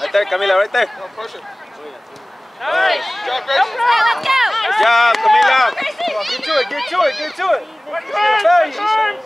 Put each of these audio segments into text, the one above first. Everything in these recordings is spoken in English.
Right there, Camila, right there. No pressure. Nice. Good Job, Hey, let's go. Good job, Camila. Come on, get to it, get to it, get to it. One Good turn, turn. one.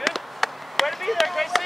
Good. Way to be there, KC.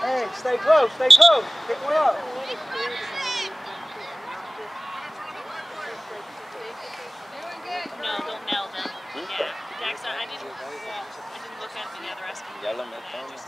Hey, stay close, stay close. Pick one up. No, don't nail them. Yeah. Jackson, I didn't, well, I didn't look at the other rest. Ya lo metemos.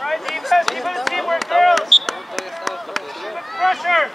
All right, defense, defense, teamwork, girls. Keep pressure.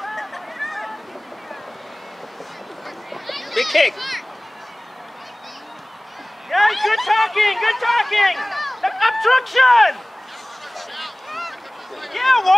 Big kick. Yeah, good talking, good talking. Obstruction. Yeah, what?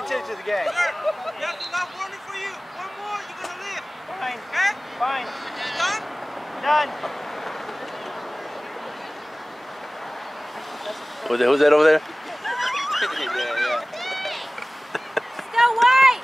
Pay attention to the game. That's enough warning for you. One more, you're gonna live. Fine, Okay? fine. Done? Done. Who's that, who's that over there? yeah, yeah. Still white.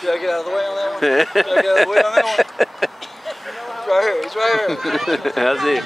You gotta get out of the way on that one. You gotta get out of the way on that one. He's right here, he's right here. That's it.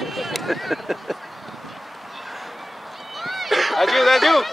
That's you, that's you.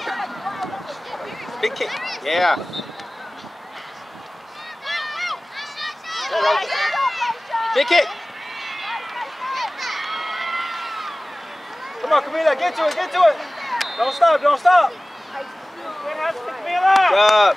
Big kick. Yeah. Big kick. Come on, Camila, get to it, get to it. Don't stop, don't stop. Good. Job.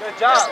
Good job.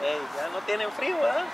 Hey, ya no tienen frío, ¿verdad?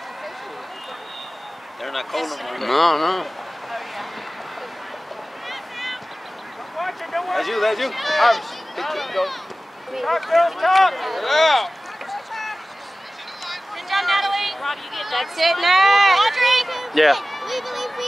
They're not cold no more. No, no. Don't watch it, don't watch That's it. you, that's you. Arms. Big kick, go. Talk, girls, talk. Yeah. Good job, Natalie. Rob, you get That's it, Nat. Audrey. Yeah.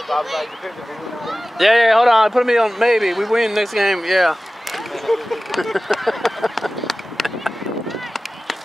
Bob's like, depends if we win. Yeah, yeah, hold on. Put me on maybe. We win next game. Yeah. Good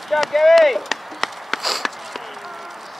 job, Gary.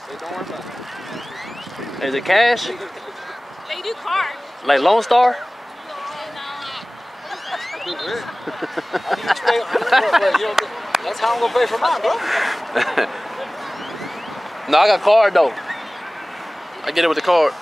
Hey, don't worry about it. Is it cash? They do cards. Like Lone Star? Dude, really? I need to pay. I need to pay. You don't that's how I'm gonna pay for mine, bro. No, I got card though. I get it with the card.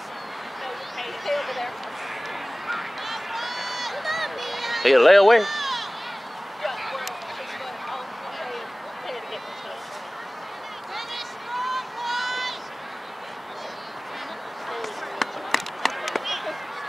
Hey, layaway.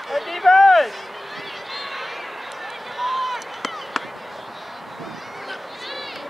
Hey, defense.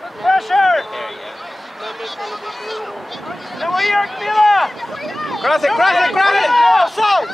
Good pressure. Now where you are, Camila. Cross it, cross it, cross it. Go, sides.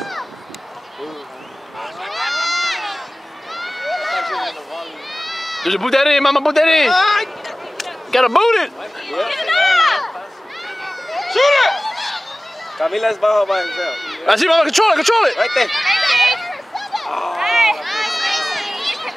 Did you put that in, mama? Put that in. Gotta boot it. Shoot it. Camila es bajo by himself. I see, mama. Control it, control it. Right there. Hey.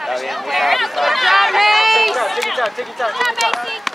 Está bien, Good job, Mace. Take your time, take your time, take your time.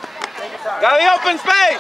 Take your time. Open space.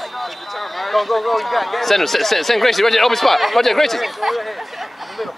Go, go, go. You got it. Send him, send, send, send Gracie right there, open spot. Right there, Gracie. Go ahead. In the middle.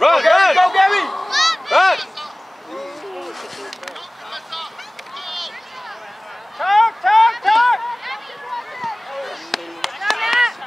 Run, run. Go, Gabby. Run. Talk, talk, talk.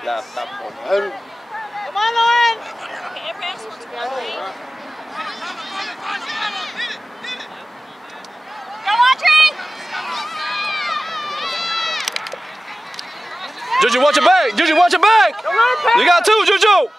La taponaron. Come on, Lauren. Okay, everybody else wants to go green. Go, Audrey. Juju, watch your back. Juju, watch your back. You got two, Juju.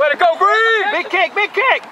Way to go, Green. Big kick, big kick.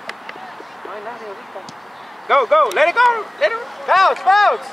Go, go. Let it go. Let it Bounce, bounce.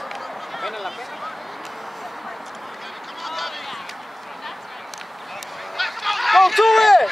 Go to it.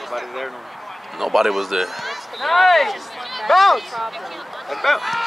Nobody there no. Nobody was there. Nice. Bounce. Bounce.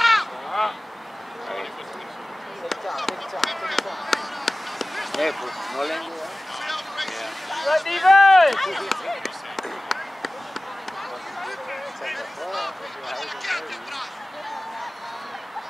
Yeah, pues no le han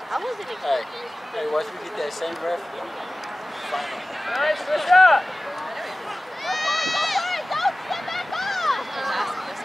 How was it? Hey, hey, watch me get that same ref. Final. Nice, good shot!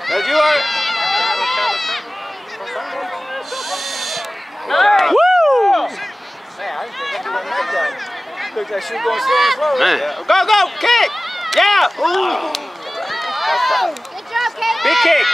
Did you are? Nice! With that shit going slow and slow. Man. Yeah. Go, go, kick! Yeah! Ooh. Good job, Caleb. Big kick!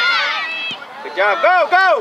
Good job. Go, go!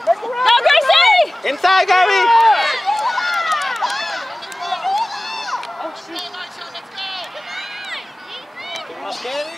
Go, Gracie! Inside, Gabby!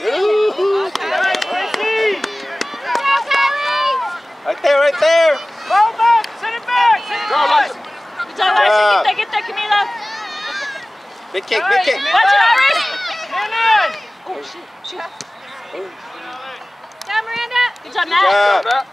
Ooh. Gracie! Right there, right there! Ball back! Send it back! Send it back! Good job, Iris. Get there, get there, Camila. Big kick, big kick. Watch it, Iris. Man in! Oh, shoot, shoot. Go, Miranda. Good job, Matt. Good Matt. job.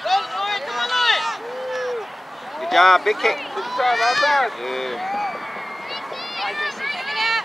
Go, Lloyd! Come on, Lloyd! Good job, big kick. Outside, outside. Good.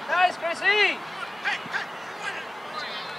Nice, Gracie!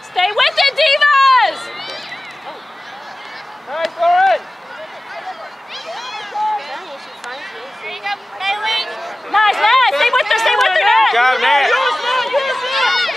Stay with it, Divas. Oh. Nice, Lauren! Nice, Nat. Stay with her, stay with her, Good Nat. job, Nat.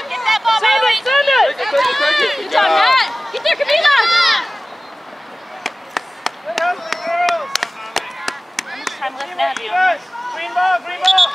Get that ball, Send it, send it! Take it, take it, take it. Good job, Nat. Get there, Camila. Good hustle, girls! Time left to have you. Green ball, green ball!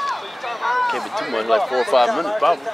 Can't be too much, like four or five minutes, probably.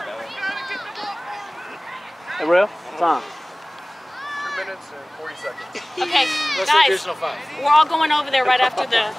Hey, real? Time. Two minutes and 40 seconds. Okay, guys, five. we're all going over there right after the,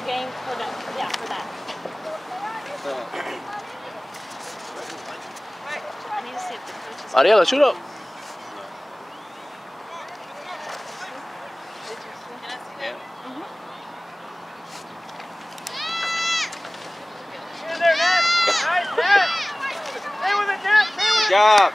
the game for the, yeah, for that. Uh, I need to see if the coaches. Ariela, shoot up. Yeah. In there, Nat! Nice, Nat! Stay with it, Nat! Stay with Good it! job.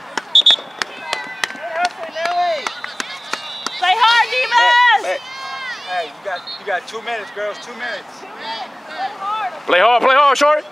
Good hustle, Nelly! Play hard, Divas. Hey, Hey, you got you got two minutes, girls. Two minutes. Play hard, play hard, short.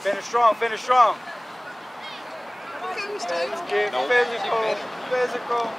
Finish strong. Finish strong. Get No. physical. Physical.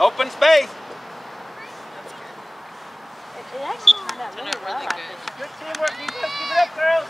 Open space. It actually turned out really well. I think. Good teamwork, defense. Keep it up, girls!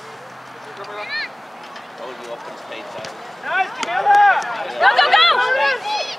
Told you open space. Nice, Camila! Go, go, go!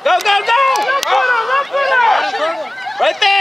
Go, go, go! Look for her, look! Right there! Yeah!